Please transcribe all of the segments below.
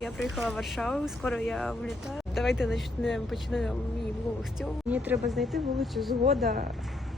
Я приїхала в Варшаву, скоро я влітаю. Давайте почнемо почнемо мій влог з цього. Мені треба знайти вулицю Згода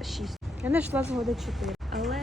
6. Я знайшла Згода 4, але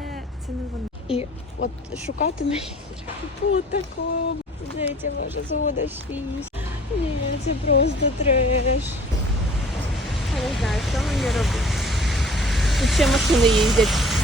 це не вона. І от шукати мені по такому. Ваша Згода 6. Ні, це просто треш. Я не знаю, що мені робити. Тут ще машини їздять.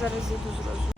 Зараз зійду з розуму.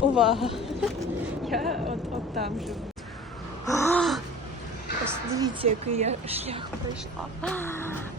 Увага! Я от, от там живу. Ось дивіться, який я шлях пройшла.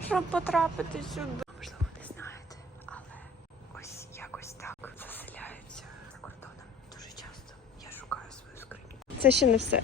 Щоб потрапити сюди. Можливо, не знаєте, але ось якось так заселяються за кордоном. Дуже часто я шукаю свою скриню. Це ще не все.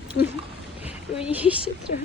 Мені ще треба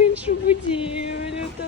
іншу будівлю та.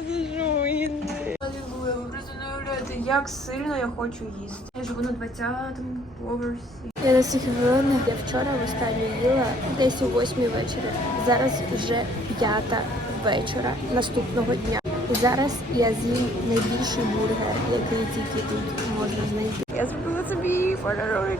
Алілуя, ви просто не уявляєте, як сильно я хочу їсти. Я живу на 20-му поверсі. Я на цих хвилинах я вчора востаннє їла десь о 8 вечора. Зараз вже п'ята вечора наступного дня. І зараз я з'їм найбільший бургер, який тільки тут можна знайти. Я зробила собі подарунок.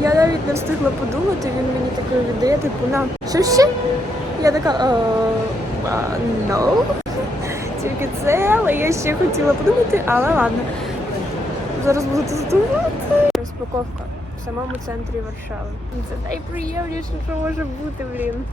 Я навіть не встигла подумати, він мені такий віддає, типу, на що ще? Я така, «Е, no. Тільки це, але я ще хотіла подумати, але ладно. Зараз буду тестувати. Розпаковка в самому центрі Варшави. Це найприємніше, що може бути, блін.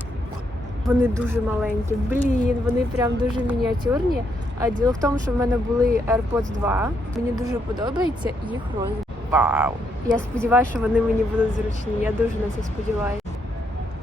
Вони дуже маленькі, блін, вони прям дуже мініатюрні. А діло в тому, що в мене були AirPods 2. Мені дуже подобається їх розмір. Вау! Я сподіваюся, що вони мені будуть зручні. Я дуже на це сподіваюся.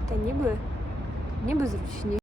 Та ніби, ніби зручні.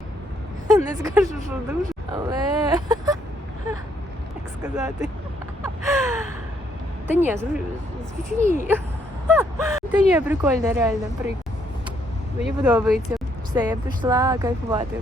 Скажу, що дуже, але як сказати. Та ні, зручні. Та ні, прикольно, реально, прикольно. Мені подобається. Все, я пішла кайфувати.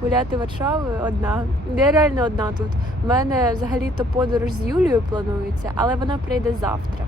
Гуляти Варшавою одна. Я реально одна тут. У мене взагалі-то подорож з Юлією планується, але вона прийде завтра.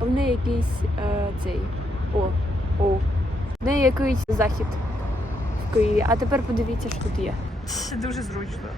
У неї якийсь е, цей. О, о. В неї якийсь захід в Києві. А тепер подивіться, що тут є. Дуже зручно.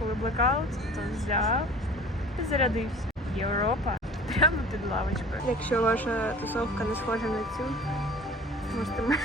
Коли блекаут, то взяв і зарядився. Європа. Прямо під лавочкою. Якщо ваша тусовка не схожа на цю, можете мене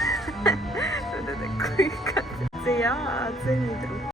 так кликати. Це я, а це мій друг.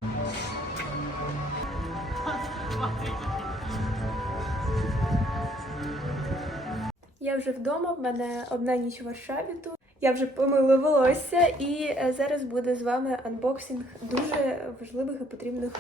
Я вже вдома, в мене одна ніч в Варшаві тут. Я вже помила волосся і е, зараз буде з вами анбоксинг дуже важливих і потрібних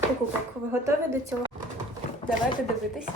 покупок. Ви готові до цього? Давайте дивитись.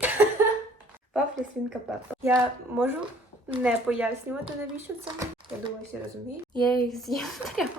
Пафля свінка Пеппа. Я можу не пояснювати, навіщо це. Я думаю, всі розуміють. Я їх з'їм прямо.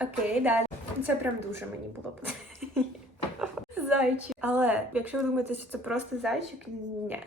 Окей, далі. Це прям дуже мені було. Зайчик. Але якщо ви думаєте, що це просто зайчик, ні.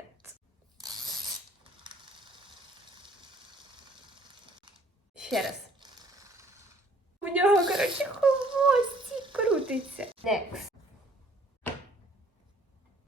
Ще раз. У нього, коротше, хвостик крутиться. Next.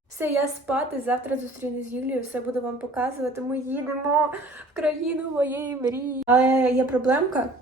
Все, я спати. Завтра зустрінусь з Юлією, все буду вам показувати. Ми їдемо в країну моєї мрії. Але є проблемка.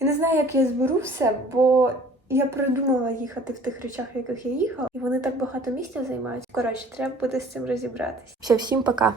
Я не знаю, як я зберу все, бо я придумала їхати в тих речах, в яких я їхала, і вони так багато місця займають. Коротше, треба буде з цим розібратись. Все, всім пока.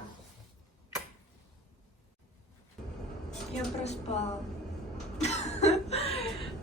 Я проспала.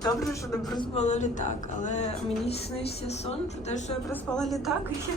Добре, що не проспала літак, але мені снився сон про те, що я проспала літак, і я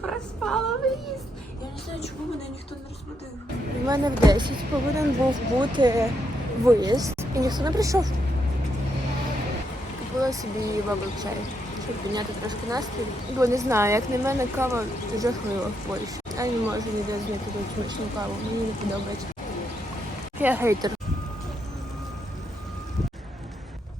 проспала виїзд. Я не знаю, чому мене ніхто не розбудив. У мене в 10 повинен був бути виїзд, і ніхто не прийшов. Купила собі бабл чай, щоб підняти трошки настрій. Бо не знаю, як на мене, кава жахлива в Польщі. Я не можу ніде знайти смачну каву, мені не подобається. Я гейтер.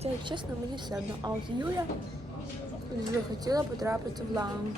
Хотіла, як чесно, мені все одно. А от Юля захотіла потрапити в лаунж.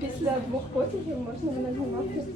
Після двох потягів можна мене знімати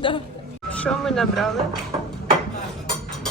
Да. Що ми набрали?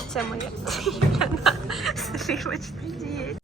Це моя. сливочне дієті.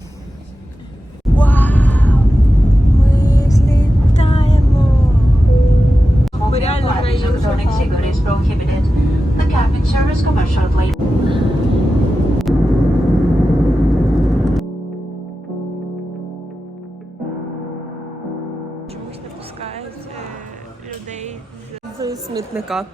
З смітника.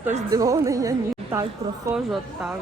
Хтось здивований, я ні. Так, проходжу, от так.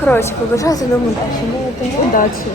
Коротше, побажати нам удачі. Ми летимо удачі.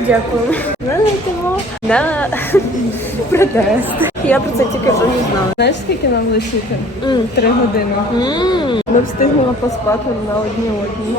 Дякую. Ми летимо на протест. Я про це тільки вже не знала. Знаєш, скільки нам лишити? Три години. Ми встигнемо поспати на одній одній.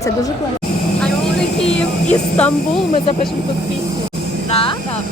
Це дуже класно. А Київ, Істамбул, ми запишемо тут пісню. Так?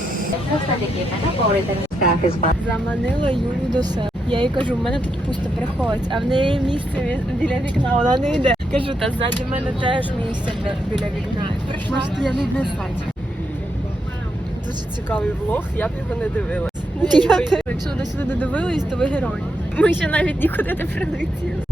Заманила Юлю до себе. Я їй кажу, в мене тут пусто приходь, а в неї місце біля вікна, вона не йде. Кажу, та ззаді мене теж місце біля вікна. Може, я не йде. Дуже цікавий влог, я б його не дивилась. Я Якщо ви сюди не дивились, то ви герої. Ми ще навіть нікуди не прилетіли.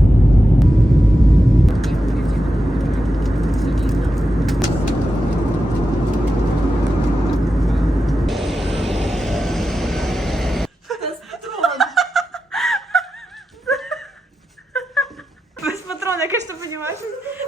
Без патрона, яке ж ти розумієш?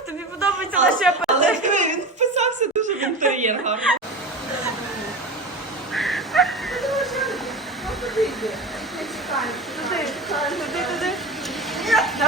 Тобі подобається лише Але він вписався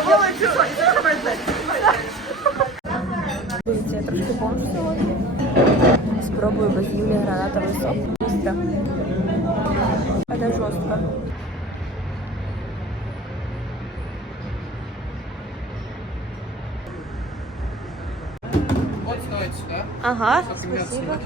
вулицю. Я трошки бомж сьогодні. Спробую без Юлії гранатовий сок. Це жорстко. Ага, спасибо.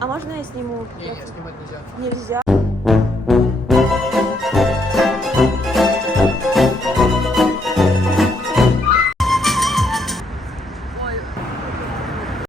А можно я сниму? Не, не, снимать нельзя. Нельзя.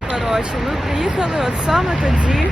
Коротше, ми приїхали от саме тоді,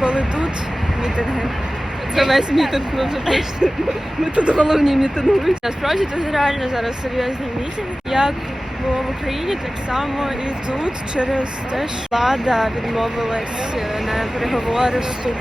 коли тут мітинги. Це весь мітинг ми вже прийшли. Ми тут головні мітингують. Насправді тут реально зараз серйозні мітинги. Як було в Україні, так само і тут через те, що влада відмовилась е, на переговори вступ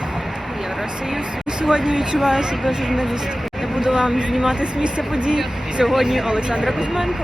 в Євросоюз. Сьогодні відчуваю себе журналісткою. Я буду вам знімати з місця подій. Сьогодні Олександра Кузьменко.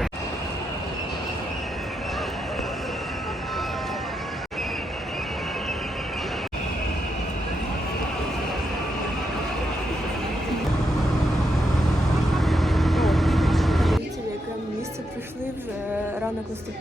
Дивіться, в яке ми місце прийшли вже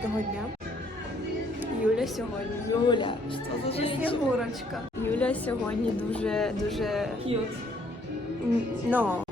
ранок дня. Юля сьогодні. Юля, що за снігурочка? Юля сьогодні дуже дуже Cute. Ну.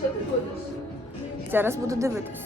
Що ти будеш? Зараз буду дивитись.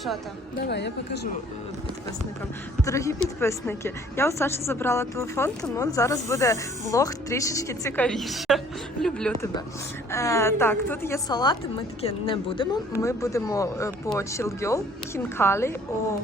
Що там? Давай, я покажу е, підписникам. Дорогі підписники, я у Саші забрала телефон, тому зараз буде влог трішечки цікавіше. Люблю тебе. Е, так, тут є салати, ми таке не будемо. Ми будемо е, по Chill Girl, хінкалі, о,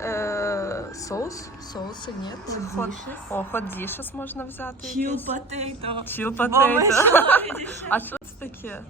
е, соус. Соуси ні. Hot, о, hot dishes можна взяти. якийсь. potato. Chill potato. А що це таке?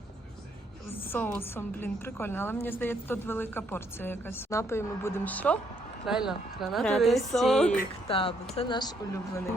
З соусом, блін, прикольно, але мені здається, тут велика порція якась. Напої ми будемо що? Правильно? Гранатовий Гранатовий сок. сік. Так, це наш улюблений.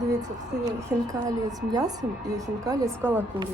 Дивіться, це є хінкалі з м'ясом і хінкалі з калакурі.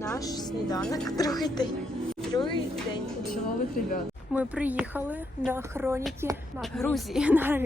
Наш сніданок другий день. Другий день. Чоловік ребят. Ми приїхали на хроніки Грузії. На,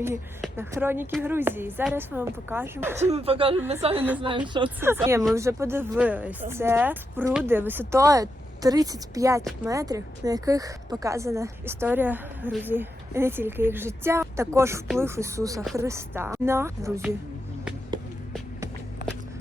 на хроніки Грузії. Зараз ми вам покажемо. Чи ми покажемо, ми самі не знаємо, що це. Ні, ми вже подивились. Це споруди висотою 35 метрів, на яких показана історія Грузії. І не тільки їх життя, також вплив Ісуса Христа на Грузію.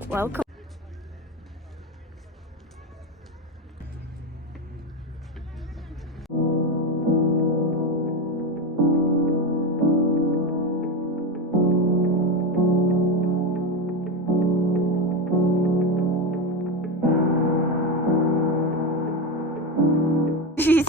Welcome.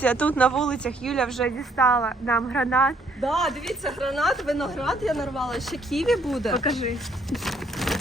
Дивіться, тут на вулицях Юля вже дістала нам гранат. Да, дивіться, гранат, виноград я нарвала. Ще ківі буде. Покажи.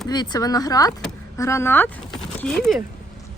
Дивіться, виноград, гранат, ківі.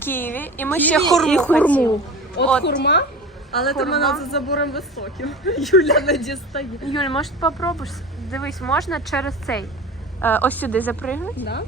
Києві. І ми Ківі ще хурму. і хурму. хотіли. От, От. хурма, але Хурма. то мене за забором високим. Юля не дістає. Юль, може попробуєш? Дивись, можна через цей. Е, ось сюди запригнути. Да?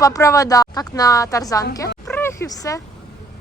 По проводам, як на тарзанки. Приг і все.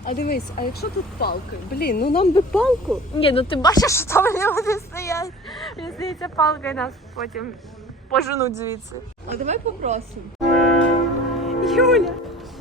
А дивись, а якщо тут палки? Блін, ну нам би палку. Ні, ну ти бачиш, що там вони стоять. Мені здається, палкою нас потім поженуть звідси. А давай попросимо. Юля,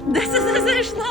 де це зайшла?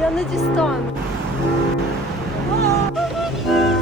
Я не дістану.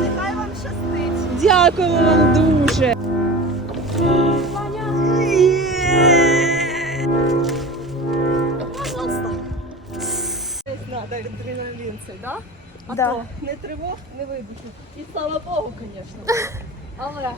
Нехай вам щастить. Дякуємо вам дуже. Цей, да? А Да. то не тривог, не вибухів. І слава Богу, звісно. Але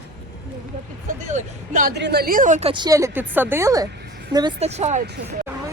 ну, вже підсадили. На адреналінові качелі підсадили. Не вистачає чого. Ми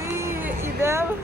йдемо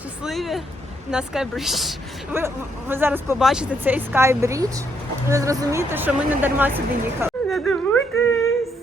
щасливі на Skybridge. Ви, ви зараз побачите цей Skybridge. Ви зрозумієте, що ми не дарма сюди їхали. Не дивуйтесь!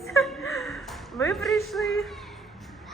Ви прийшли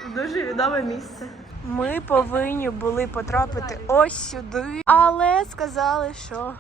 в дуже відоме місце. Ми повинні були потрапити ось сюди, але сказали, що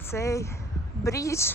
цей брідж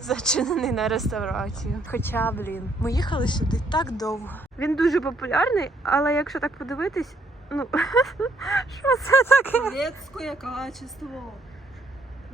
зачинений на реставрацію. Хоча, блін, ми їхали сюди так довго. Він дуже популярний, але якщо так подивитись, ну що це таке? Турецьке качество.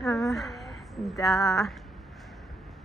Е, Да.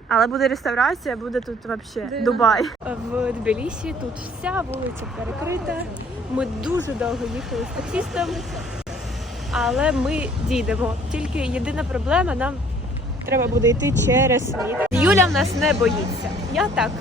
Але буде реставрація, буде тут взагалі Да. Дубай. В Тбілісі тут вся вулиця перекрита. Ми дуже довго їхали з таксістом, але ми дійдемо. Тільки єдина проблема, нам треба буде йти через сніг. Юля в нас не боїться. Я так.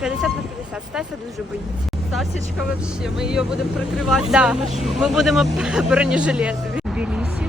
50 на 50. Стася дуже боїться. Сасечка вообще, ми її будемо прикривати. Да, ми будемо бронежилети. В Тбілісі.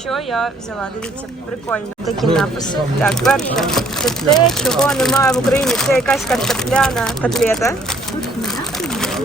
Що я взяла? Дивіться, прикольно. Такі написи. Так, перше, це те, чого немає в Україні. Це якась картопляна котлета.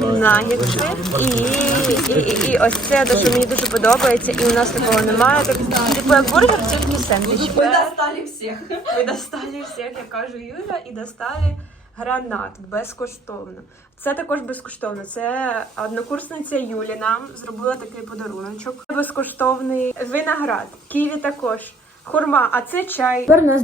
Нагідси. І, і, і, і ось це те, що мені дуже подобається, і у нас такого немає. Так, типу як бургер, тільки сендвіч. Ви достали всіх. Ви достали всіх, як каже Юля, і достали гранат безкоштовно. Це також безкоштовно. Це однокурсниця Юлі нам зробила такий подаруночок. Безкоштовний виноград. Ківі також. Хурма, а це чай. Тепер у нас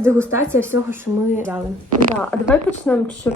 дегустація всього, що ми взяли. Да, а давай почнемо з.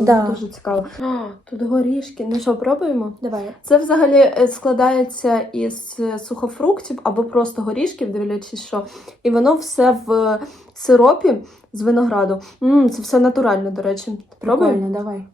Да. Дуже цікаво. А, тут горішки. Ну що, пробуємо? Давай. Це взагалі е, складається із е, сухофруктів або просто горішків, дивлячись що. І воно все в сиропі з винограду. м це все натурально, до речі. Пробуємо? давай.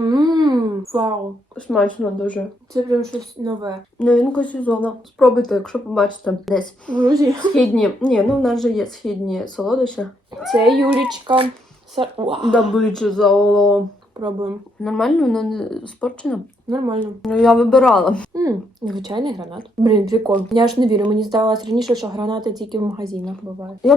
Ммм, вау, смачно дуже. Це прям щось нове. Новинка сезону. Спробуйте, якщо побачите десь. В Грузії. Східні. Ні, ну в нас же є східні солодощі. Це Юлічка. Са- Вау. Добиче заоло. Пробуємо. Нормально, воно не спорчено? Нормально. Ну я вибирала. М, Звичайний гранат. Блін, прикол. Я ж не вірю. Мені здавалось раніше, що гранати тільки в магазинах бувають. Я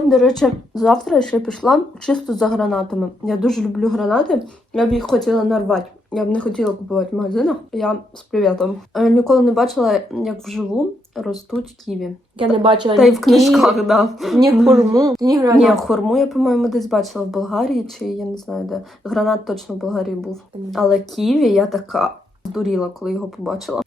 б, до речі, завтра ще пішла чисто за гранатами. Я дуже люблю гранати. Я б їх хотіла нарвати. Я б не хотіла купувати в магазинах. Я з привітом. Ніколи не бачила, як вживу ростуть ківі. Я не бачила Та й ні в книжках, да. ні хурму, ні Ні, гранат. хурму я, по-моєму, десь бачила в Болгарії, чи я не знаю де. Гранат точно в Болгарії був. Але ківі я така здуріла, коли його побачила.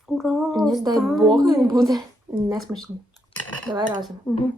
Ура! Мені здай. Бог, він буде несмачний. Давай разом. Угу.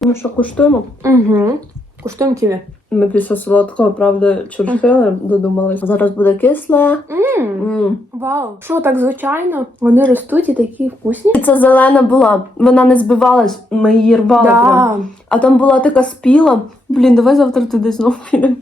Ну що, куштуємо? Угу. Куштуємо ківі. Ми після солодкого, правда, чурхили, додумалися. Зараз буде кисле. М. Вау. Що, так звичайно? Вони ростуть і такі вкусні. І це зелена була. Вона не збивалась, ми її рвали. Прям. А там була така спіла. Блін, давай завтра туди знову підемо.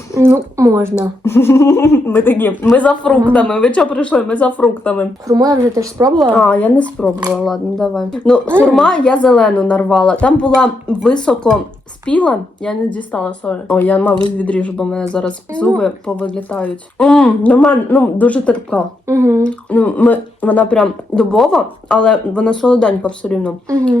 Ну, можна. Ми такі, ми за фруктами. Ви чого прийшли? Ми за фруктами. Хурму я вже теж спробувала. А, я не спробувала, ладно, давай. Ну, хурма я зелену нарвала. Там була високо спіла, я не дістала сорі. О, я, мабуть, відріжу, бо в мене зараз зуби повилітають. Мм, нормально, ну, дуже терпка. Угу. Ну, ми, вона прям дубова, але вона солоденька все рівно. Угу.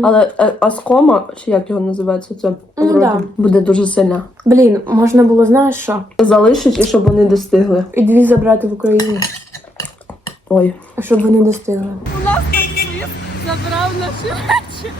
Але е, аскома, чи як його називається, це Ну, да. Буде дуже сильна. Блін, можна було, знаєш що? Залишить і щоб вони достигли. І дві забрати в Україні, Ой. щоб вони достигли. У нас Забрав наші речі.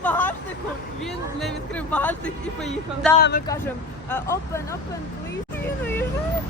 в багажнику. Він не відкрив багажник і поїхав. Да, ми кажемо open, open, please. Він виїжджає.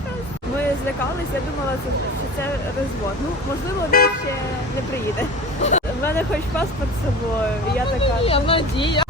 Ми злякались, я думала, що це розвод. Ну, можливо, він ще не приїде. У мене хоч паспорт з собою. Я така. Надія.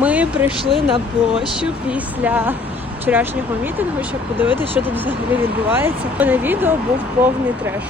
Ми прийшли на площу після вчорашнього мітингу, щоб подивитися, що тут взагалі відбувається. На відео був повний треш.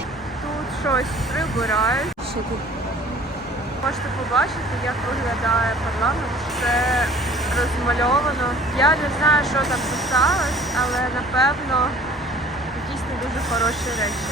Тут щось прибирають. Що тут? Можете побачити, як виглядає парламент. Це розмальовано. Я не знаю, що там писалось, але напевно якісь не дуже хороші речі.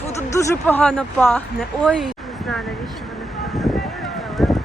Фу, тут дуже погано пахне. Ой, не знаю, навіщо вони фотографують, але вони це роблять.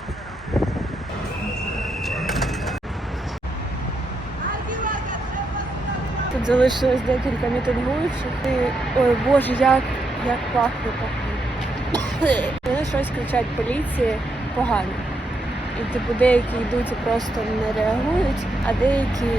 Тут залишилось декілька мітингуючих. І... Ой Боже, як, як пахне пахне. Вони щось кричать поліції погано. І типу деякі йдуть і просто не реагують, а деякі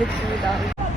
відповідають.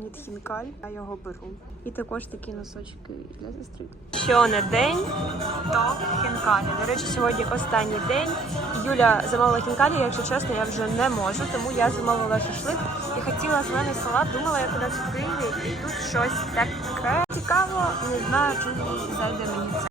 Магніт хінкаль, я його беру. І також такі носочки для сестри. Що не день, то хінкалі. До речі, сьогодні останній день. Юля замовила хінкалі, якщо чесно, я вже не можу, тому я замовила шашлик і хотіла зелений салат, думала, як у нас в Києві, і тут щось таке цікаво. Не знаю, чи зайде мені це.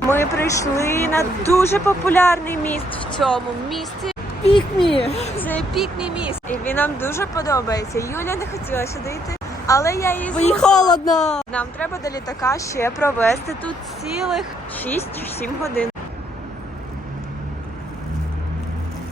Ми прийшли на дуже популярний міст в цьому місті. Пікмі! Це пікмі міст. І він нам дуже подобається. Юля не хотіла сюди йти, але я її їй холодно. Нам треба до літака ще провести тут цілих 6-7 годин.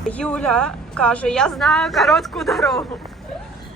Юля каже, я знаю коротку дорогу.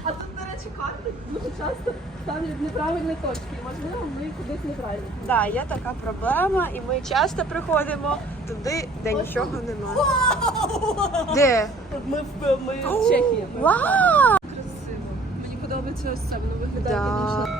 А тут, до речі, карти дуже часто ставлять неправильні точки. Можливо, ми кудись неправильно. Так, є така проблема, і ми часто приходимо туди, де нічого немає. Де? Ми в ми в Чехії. Вау! Красиво. Мені подобається ось це, воно виглядає Да.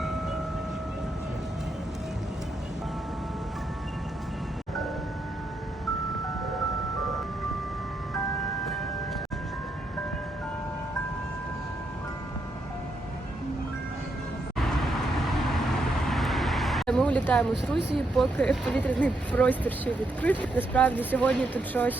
Конечно. Ми з Грузії, поки повітряний простір ще відкритий. Насправді сьогодні тут щось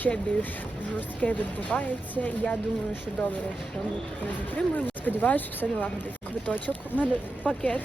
ще більш жорстке відбувається. Я думаю, що добре, що ми не затримуємо. Сподіваюся, все налагодиться. Квиточок, у мене пакет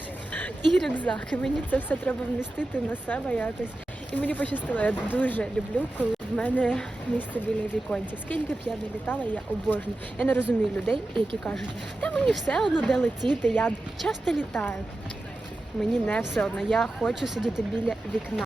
і рюкзак. І мені це все треба вмістити на себе якось. І мені пощастило. Я дуже люблю, коли в мене місце біля віконця. Скільки б я не літала, я обожнюю. Я не розумію людей, які кажуть, та мені все одно де летіти. Я часто літаю. Мені не все одно. Я хочу сидіти біля вікна.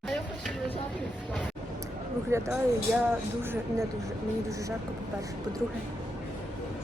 Виглядаю я дуже не дуже. Мені дуже жарко, по-перше. По-друге,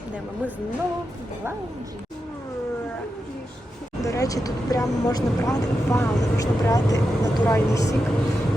йдемо. Ми знову в лаунжі. До речі, тут прямо можна брати вау, можна брати натуральний сік,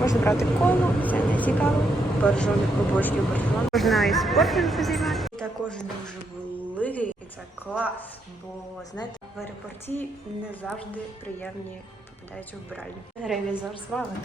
можна брати колу, це не цікаво. Боржони обожнюю боржон. Можна і спортом позаймати. Також дуже великий і це клас, бо знаєте, в аеропорті не завжди приємні попадаються вбиральні. Ревізор з вами.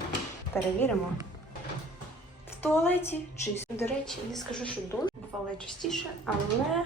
Перевіримо. В туалеті чисто. До речі, не скажу, що дуже бувало частіше, але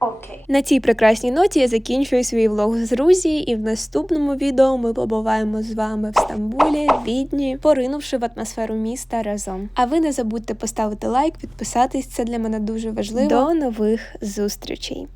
окей. На цій прекрасній ноті я закінчую свій влог з Грузії, і в наступному відео ми побуваємо з вами в Стамбулі, Відні, поринувши в атмосферу міста разом. А ви не забудьте поставити лайк, підписатись, це для мене дуже важливо. До нових зустрічей!